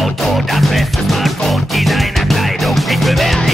Auto, das beste Smartphone, Designerkleidung. Ich will mehr,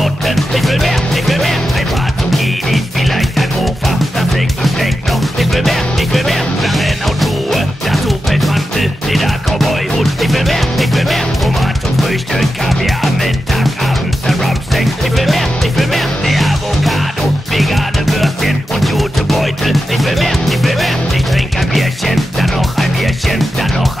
ich will mehr, ein paar Zucchini, vielleicht ein Mofa, das nächste steckt noch, ich will mehr, ich will mehr, Herrenhautschuhe, dazu Pelzmantel, Leder, Cowboy-Hut, ich will mehr, ich will mehr, Roman zum Frühstück, Kaviar am Mittag, abends der Rumpsteak, ich will mehr, ich will mehr, ne Avocado, vegane Würstchen und gute Beutel, ich will mehr, ich will mehr, ich trinke ein Bierchen, dann noch ein Bierchen, dann noch ein Bierchen.